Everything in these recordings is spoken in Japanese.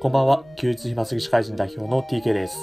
こんばんは、休日暇すぎ社会人代表の TK です。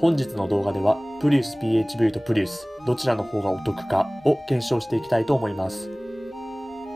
本日の動画では、プリウス PHV とプリウス、どちらの方がお得かを検証していきたいと思います。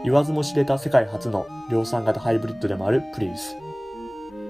言わずも知れた世界初の量産型ハイブリッドでもあるプリウス。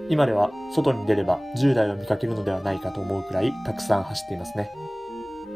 今では外に出れば10台を見かけるのではないかと思うくらいたくさん走っていますね。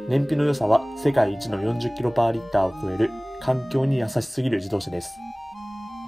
燃費の良さは世界一の40キロパーリッターを超える環境に優しすぎる自動車です。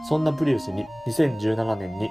そんなプリウスに2017年に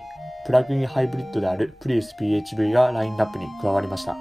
プラグインハイブリッドであるプリウス PHV がラインナップに加わりました。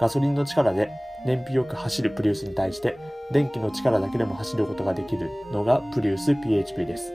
ガソリンの力で燃費よく走るプリウスに対して電気の力だけでも走ることができるのがプリウス PHV です。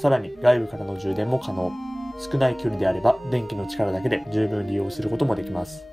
さらに外部からの充電も可能。少ない距離であれば電気の力だけで十分利用することもできます。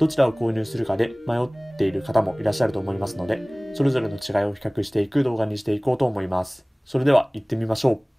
どちらを購入するかで迷っている方もいらっしゃると思いますので、それぞれの違いを比較していく動画にしていこうと思います。それでは行ってみましょう。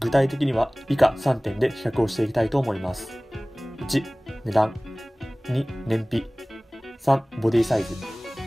具体的には以下3点で比較をしていきたいと思います。1、値段。2、燃費。3、ボディサイズ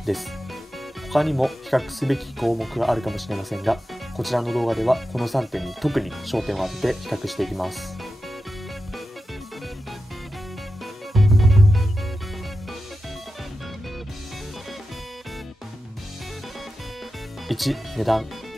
です。他にも比較すべき項目があるかもしれませんが、こちらの動画ではこの3点に特に焦点を当てて比較していきます。1、値段。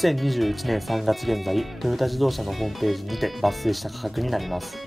2021年3月現在、トヨタ自動車のホームページにて抜粋した価格になります。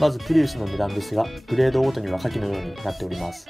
まずプリウスの値段ですが、グレードごとには下記のようになっております。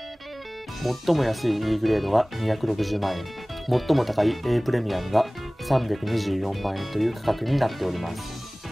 最も安い E グレードが260万円、最も高い A プレミアムが324万円という価格になっております。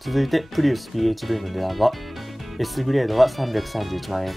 続いてプリウス PHV の値段は S グレードが331万円、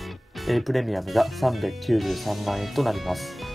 A プレミアムが393万円となります。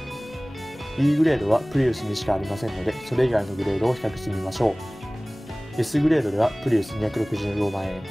E グレードはプリウスにしかありませんので、それ以外のグレードを比較してみましょう。S グレードではプリウス264万円、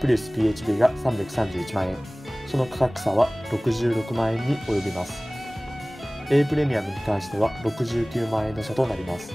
プリウス PHB が331万円、その価格差は66万円に及びます。A プレミアムに関しては69万円の差となります。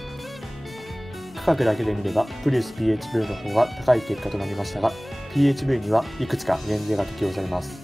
価格だけで見れば、プリウス PHV の方が高い結果となりましたが、PHV にはいくつか減税が適用されます。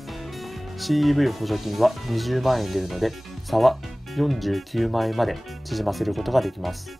CEV 補助金は20万円出るので、差は49万円まで縮ませることができます。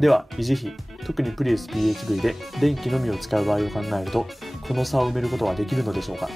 では、維持費、特にプリウス PHV で電気のみを使う場合を考えると、この差を埋めることはできるのでしょうか？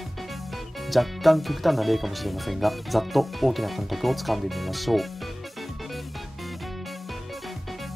若干極端な例かもしれませんが、ざっと大きな感覚をつかんでみましょう。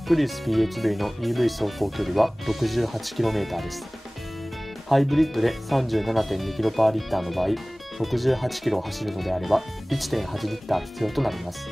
プリウス PHV の EV 走行距離は 68km です。ハイブリッドで 37.2km/L の場合、68キロを走るのであれば1.8リッター必要となります。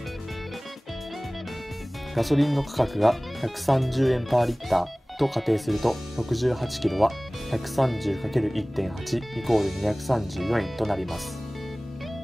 ガソリンの価格が130円パーリッターと仮定すると68キロは 130×1.8 イコール234円となります。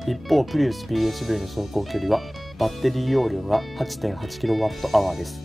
一方プリウス PHV の走行距離はバッテリー容量が 8.8kWh です。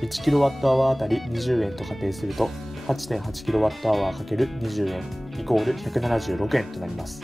1kWh あたり20円と仮定すると 8.8kWh×20 円イコール176円となります。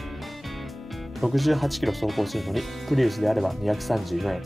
68キロ走行するのに、プリウスであれば234円、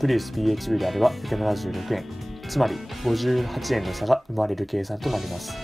プリウス PHV であれば176円、つまり58円の差が生まれる計算となります。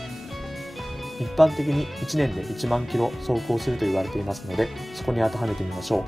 一般的に1年で1万キロ走行すると言われていますので、そこに当てはめてみましょ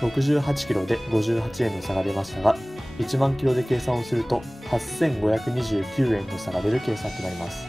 う。68キロで58円の差が出ましたが、1万キロで計算をすると8529円の差が出る計算となります。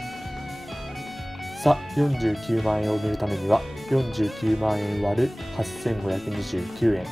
さ49万円を埋めるためには49万円割る8529円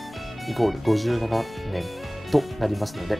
イコール57年となりますので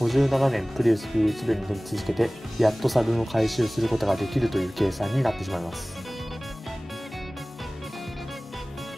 57年プリウス PHV に乗り続けてやっと差分を回収することができるという計算になってしまいます。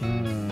うん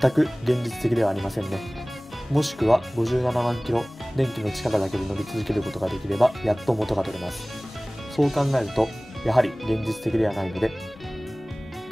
全く現実的ではありませんね。もしくは57万キロ電気の力だけで乗り続けることができればやっと元が取れます。そう考えるとやはり現実的ではないので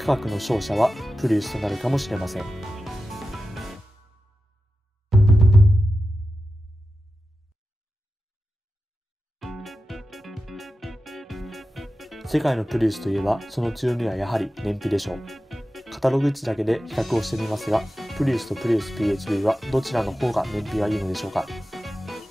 価格の勝者はプリウスとなるかもしれません。世界のプリウスといえばその強みはやはり燃費でしょう。カタログ値だけで比較をしてみますがプリウスとプリウス PHV はどちらの方が燃費がいいのでしょうか。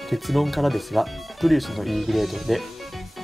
結論からですがプリウスの E グレードで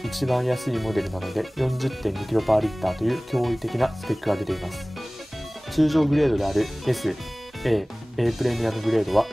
一番安いモデルなので 40.2kg パリッターという驚異的なスペックが出ています。通常グレードである S、A、A プレミアムグレードは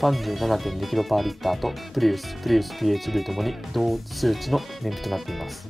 37.2kg パリッターとプリウス、プリウス PHV ともに同数値の燃費となっています。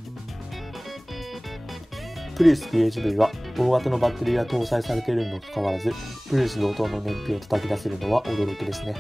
プリウス PHV は大型のバッテリーが搭載されているにもかかわらずプリウス同等の燃費を叩き出せるのは驚きですね。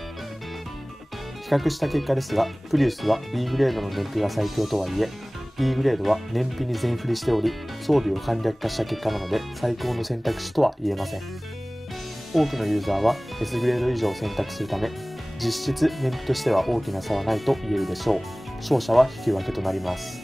比較した結果ですがプリウスは B グレードの燃費が最強とはいえ B グレードは燃費に全振りしており装備を簡略化した結果なので最高の選択肢とは言えません。多くのユーザーは S グレード以上を選択するため実質燃費としては大きな差はないと言えるでしょう。勝者は引き分けとなります。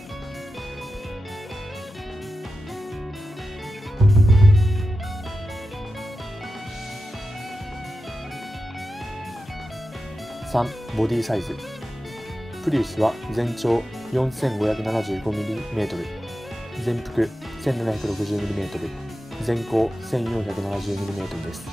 3ボディサイズ。プリウスは全長 4575mm 全幅 1760mm 全高 1470mm です。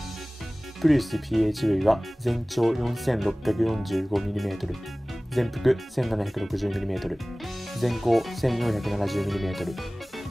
プリウス PHV は全長 4645mm 全幅 1760mm 全高 1470mm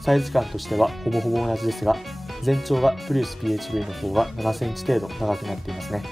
サイズ感としてはほぼほぼ同じですが全長がプリウス PHV の方が7センチ程度長くなっていますね。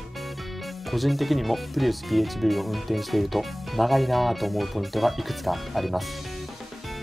個人的にもプリウス PHV を運転していると長いなぁと思うポイントがいくつかあります。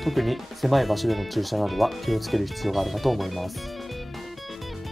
特に狭い場所での駐車などは気をつける必要があるかと思います。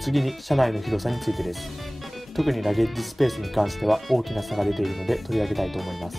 次に車内の広さについてです。特にラゲッジスペースに関しては大きな差が出ているので取り上げたいと思います。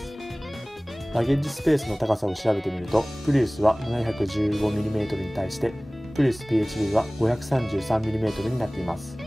ラゲッジスペースの高さを調べてみるとプリウスは 715mm に対してプリウス PHV は 533mm になっています。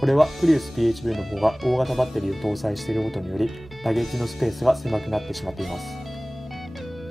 これはプリウス PHV の方が大型バッテリーを搭載していることにより打撃のスペースが狭くなってしまっています。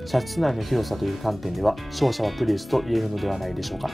車室内の広さという観点では勝者はプリウスと言えるのではないでしょうか。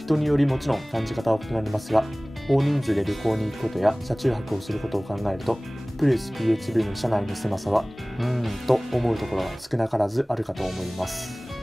人によりもちろん感じ方は異なりますが大人数で旅行に行くことや車中泊をすることを考えるとプリウス PHV の車内の狭さはうーんと思うところは少なからずあるかと思います。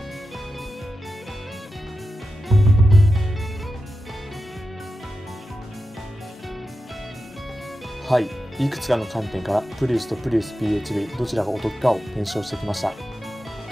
はい、いくつかの観点からプリウスとプリウス PHV どちらがお得かを検証してきました。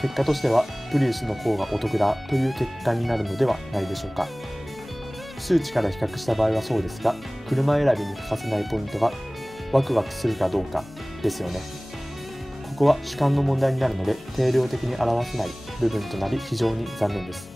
結果としてはプリウスの方がお得だという結果になるのではないでしょうか。数値から比較した場合はそうですが車選びに欠かせないポイントがワクワクするかどうかですよね。ここは主観の問題になるので定量的に表せない部分となり非常に残念です。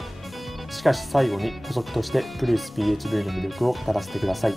しかし最後に補足としてプリウス PHV の魅力を語らせてください。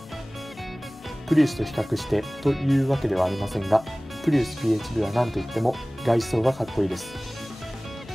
プリウスと比較してというわけではありませんが、プリウス PHV は何といっても外装がかっこいいです。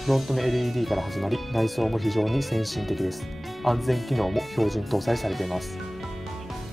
フロントの LED から始まり、内装も非常に先進的です。安全機能も標準搭載されています。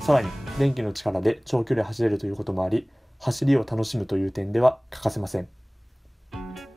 さらに、電気の力で長距離走れるということもあり、走りを楽しむという点では欠かせません。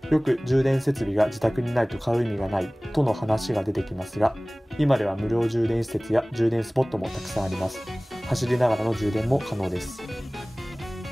よく充電設備が自宅にないと買う意味がないとの話が出てきますが、今では無料充電施設や充電スポットもたくさんあります。走りながらの充電も可能です。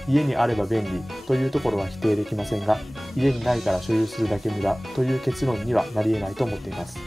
家にあれば便利というところは否定できませんが、家にないから所有するだけ無駄という結論にはなり得ないと思っています。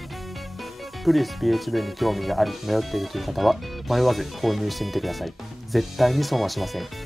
プリウス PHV に興味があり迷っているという方は迷わず購入してみてください。絶対に損はしません。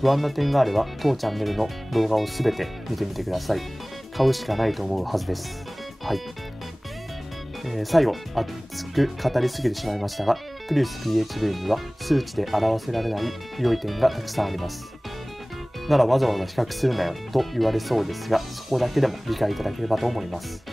不安な点があれば当チャンネルの動画を全て見てみてください。買うしかないと思うはずです。はい。えー、最後、熱く語りすぎてしまいましたが、プリウス PHV には数値で表せられない良い点がたくさんあります。ならわざわざ比較するなよと言われそうですが、そこだけでも理解いただければと思います。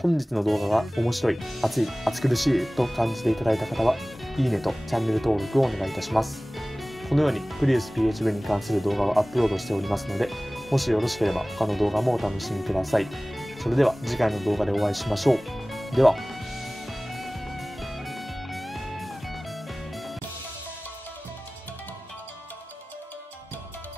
本日の動画が面白い、熱い、熱苦しいと感じていただいた方は、いいねとチャンネル登録をお願いいたします。このようにプリウス PHV に関する動画をアップロードしておりますので、もしよろしければ他の動画もお楽しみください。それでは次回の動画でお会いしましょう。では。